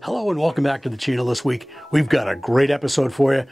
Hello and welcome back to the channel this week. We've got a great episode for you.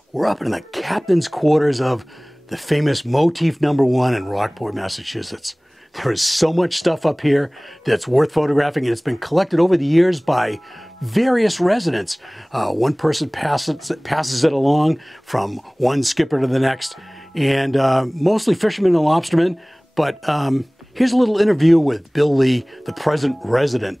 We're up in the captain's quarters of the famous Motif Number One in Rockport, Massachusetts. There is so much stuff up here that's worth photographing, and it's been collected over the years by various residents. Uh, one person passes, passes it along from one skipper to the next, and uh, mostly fishermen and lobstermen. But um, here's a little interview with Bill Lee, the present resident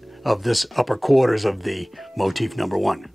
of this upper quarters of the Motif Number One.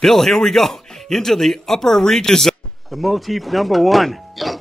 Bill, here we go into the upper reaches of the Motif Number One. Yeah.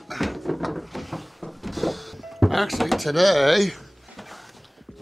Actually, today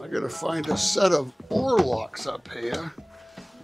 I gotta find a set of oar locks up here.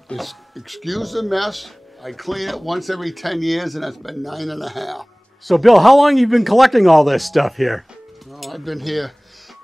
Just excuse the mess. I clean it once every 10 years and it's been nine and a half. So, Bill, how long you been collecting all this stuff here? Well, I've been here.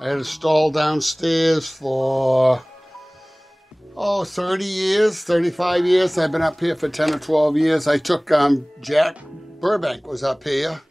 I had a stall downstairs for oh 30 years, 35 years. I've been up here for 10 or 12 years. I took um, Jack Burbank was up here,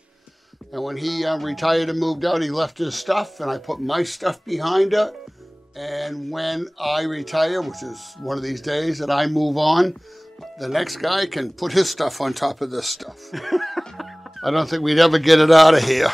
and when he um, retired and moved out, he left his stuff, and I put my stuff behind it. And when I retire, which is one of these days, and I move on, the next guy can put his stuff on top of this stuff. I don't think we'd ever get it out of here.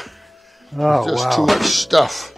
Oh, Just wow. too much stuff.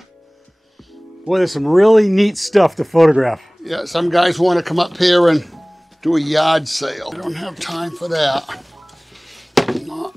Boy, there's some really neat stuff to photograph. Yeah, some guys want to come up here and do a yard sale. I don't have time for that. Not-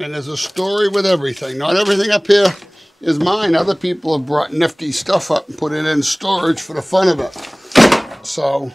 And there's a story with everything. Not everything up here is mine. Other people have brought nifty stuff up and put it in storage for the fun of it. So,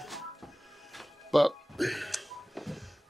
but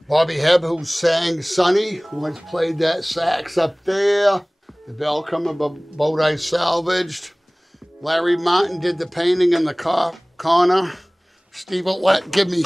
Bobby Hebb, who sang Sunny, once played that sax up there. The Belcom of a boat I salvaged. Larry Martin did the painting in the car corner. Steve Olet gave me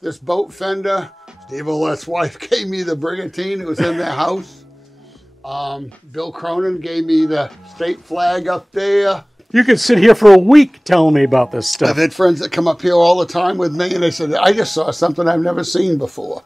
this boat fender. Steve Olet's wife gave me the brigantine. It was in their house. Um, Bill Cronin gave me the state flag up there. You could sit here for a week telling me about this stuff. I've had friends that come up here all the time with me, and they said, "I just saw something I've never seen before."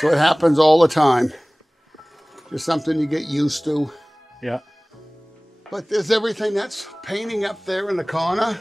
so it happens all the time. Just something you get used to. Yeah. But there's everything that's painting up there in the corner.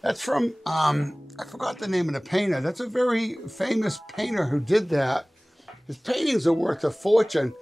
That's from um, I forgot the name of the painter. That's a very famous painter who did that. His paintings are worth a fortune.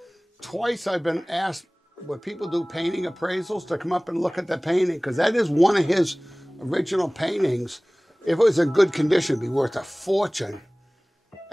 Twice I've been asked when people do painting appraisals to come up and look at the painting because that is one of his original paintings. If it was in good condition, it'd be worth a fortune.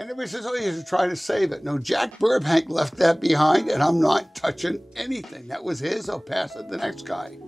And everybody says, oh, you should try to save it. No, Jack Burbank left that behind, and I'm not touching anything. That was his. I'll pass it to the next guy.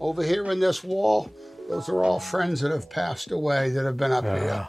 Over here in this wall, those are all friends that have passed away that have been up here.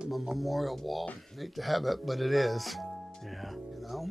I'm a memorial wall. Hate to have it, but it is, Yeah. you know.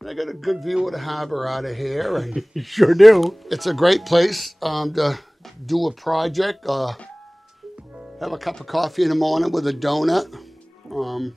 And I got a good view of the harbor out of here, and You sure do. it's a great place um, to do a project. Uh, have a cup of coffee in the morning with a donut. Um,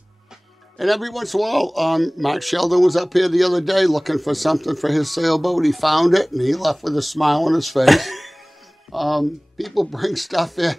and every once in a while, um, Mark Sheldon was up here the other day looking for something for his sailboat. He found it and he left with a smile on his face. um, people bring stuff in,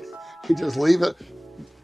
you just leave it.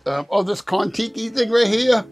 Uh, oh, this Kontiki thing right here.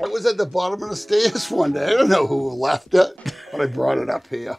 It was at the bottom of the stairs one day. I don't know who left it, but I brought it up here.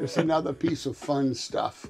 Just another piece of fun stuff.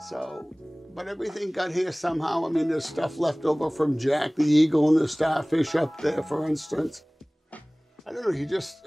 So, but everything got here somehow. I mean, there's stuff left over from Jack the Eagle and the starfish up there, for instance. I don't know, you just,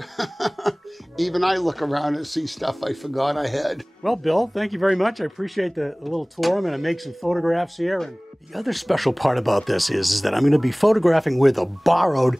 even I look around and see stuff I forgot I had. Well, Bill, thank you very much. I appreciate the, the little tour. I'm going to make some photographs here. And the other special part about this is, is that I'm going to be photographing with a borrowed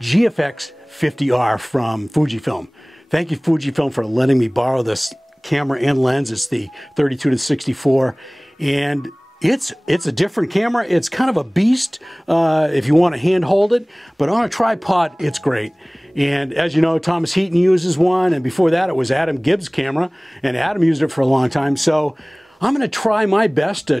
GFX 50R from Fujifilm. Thank you, Fujifilm, for letting me borrow this camera and lens. It's the 32 to 64, and it's it's a different camera. It's kind of a beast uh, if you want to hand hold it, but on a tripod, it's great. And as you know, Thomas Heaton uses one, and before that, it was Adam Gibbs' camera, and Adam used it for a long time. So I'm going to try my best to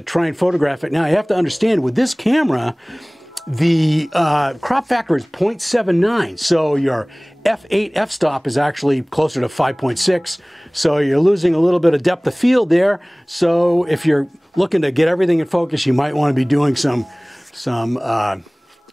try and photograph it. Now, you have to understand with this camera, the uh, crop factor is 0.79, so your f8 f-stop is actually closer to 5.6, so you're losing a little bit of depth of field there. So if you're looking to get everything in focus, you might want to be doing some, some uh,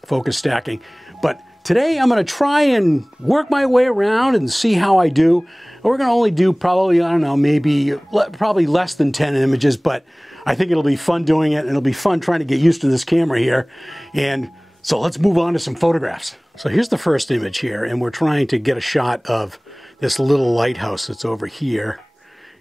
focus stacking. But today I'm going to try and work my way around and see how I do. We're going to only do probably, I don't know, maybe le- probably less than 10 images, but I think it'll be fun doing it and it'll be fun trying to get used to this camera here. And so let's move on to some photographs. So here's the first image here, and we're trying to get a shot of this little lighthouse that's over here.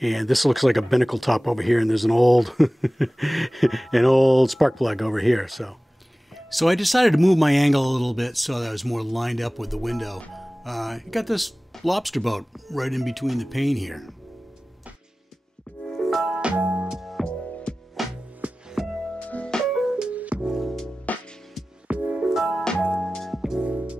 And this looks like a binnacle top over here, and there's an old, an old spark plug over here. So, so I decided to move my angle a little bit so that I was more lined up with the window. Uh, got this lobster boat right in between the pane here.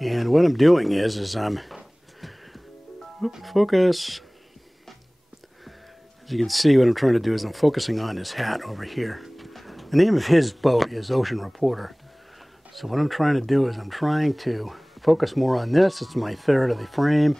And what I'm doing is, is I'm, focus. As you can see, what I'm trying to do is I'm focusing on his hat over here. The name of his boat is Ocean Reporter. So what I'm trying to do is I'm trying to focus more on this. It's my third of the frame.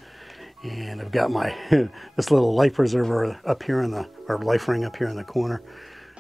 And I've got my this little life preserver up here in the, or life ring up here in the corner.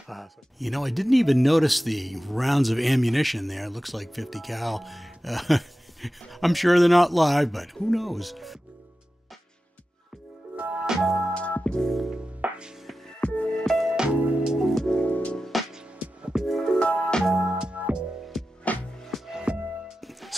Uh, so you know, I didn't even notice the rounds of ammunition there. It looks like 50 cal. Uh, I'm sure they're not live, but who knows?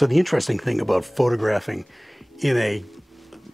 So the interesting thing about photographing in a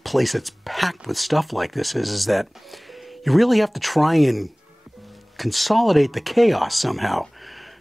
place that's packed with stuff like this is, is that you really have to try and consolidate the chaos somehow.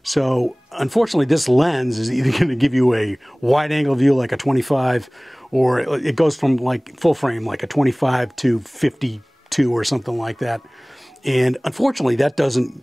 So unfortunately, this lens is either going to give you a wide angle view like a 25, or it goes from like full frame like a 25 to 52 or something like that. And unfortunately, that doesn't,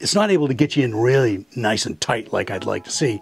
it's not able to get you in really nice and tight like I'd like to see,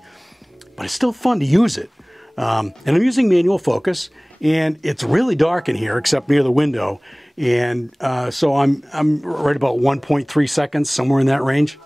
but it's still fun to use it. Um, and I'm using manual focus, and it's really dark in here except near the window. And uh, so I'm, I'm right about 1.3 seconds, somewhere in that range.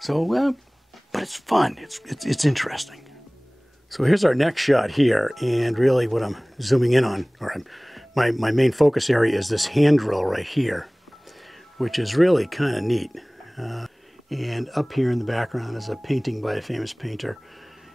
So, uh, but it's fun. It's, it's, it's interesting. So here's our next shot here. And really what I'm zooming in on, or I'm, my, my main focus area is this hand drill right here, which is really kind of neat. Uh, and up here in the background is a painting by a famous painter.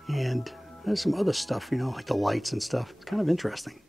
And there's some other stuff, you know, like the lights and stuff. It's kind of interesting.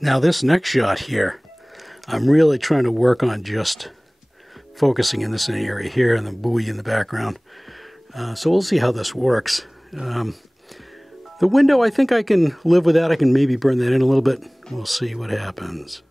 Now this next shot here, I'm really trying to work on just focusing in this area here and the buoy in the background. Uh, so we'll see how this works. Um, the window, I think I can live with that. I can maybe burn that in a little bit. We'll see what happens.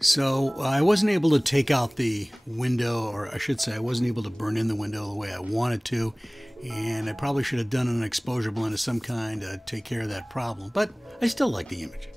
So uh, I wasn't able to take out the window, or I should say I wasn't able to burn in the window the way I wanted to. And I probably should have done an exposure blend of some kind to take care of that problem. But I still like the image.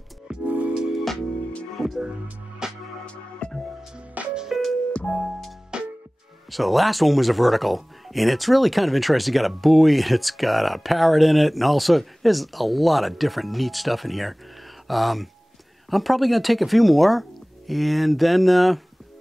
So the last one was a vertical, and it's really kind of interesting. You got a buoy, it's got a parrot in it, and also there's a lot of different neat stuff in here. Um, I'm probably going to take a few more and then uh,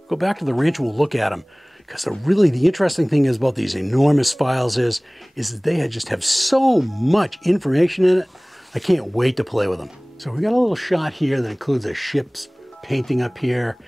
go back to the ranch and we'll look at them. Because the really the interesting thing is about these enormous files is, is that they just have so much information in it. I can't wait to play with them. So we got a little shot here that includes a ship's painting up here,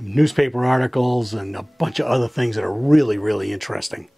newspaper articles, and a bunch of other things that are really, really interesting.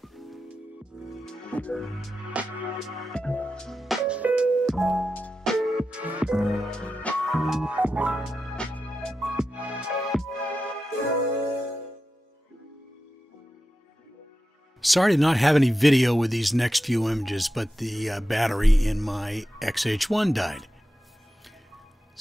Sorry to not have any video with these next few images, but the uh, battery in my XH1 died.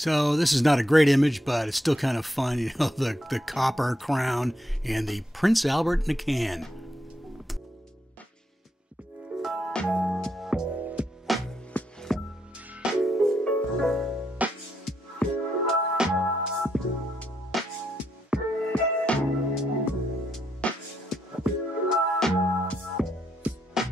So this is not a great image, but it's still kind of fun. You know, the, the copper crown and the Prince Albert in a can.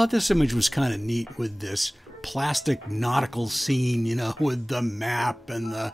Thought this image was kind of neat with this plastic nautical scene, you know, with the map and the,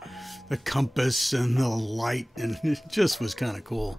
the compass and the light, and it just was kind of cool.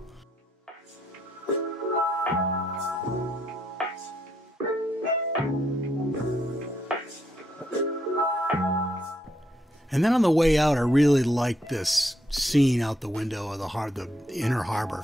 And then on the way out, I really liked this scene out the window of the, har- the inner harbor.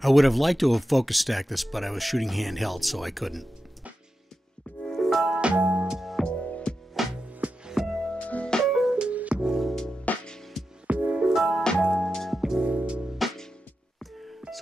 I would have liked to have focus stacked this, but I was shooting handheld, so I couldn't.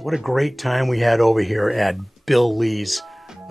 What a great time we had over here at Bill Lee's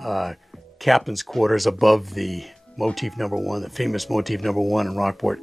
uh, captain's quarters above the motif number one, the famous motif number one in Rockport.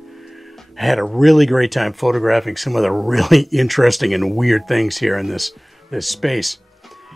I had a really great time photographing some of the really interesting and weird things here in this, this space.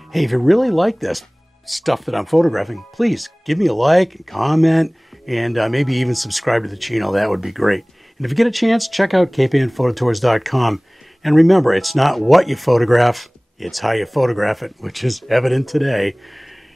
Hey, if you really like this stuff that I'm photographing, please give me a like and comment and uh, maybe even subscribe to the channel. That would be great. And if you get a chance, check out capeannphototours.com. And remember, it's not what you photograph, it's how you photograph it, which is evident today.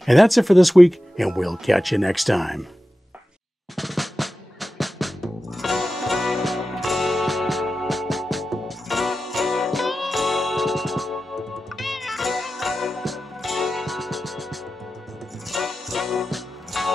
And that's it for this week, and we'll catch you next time.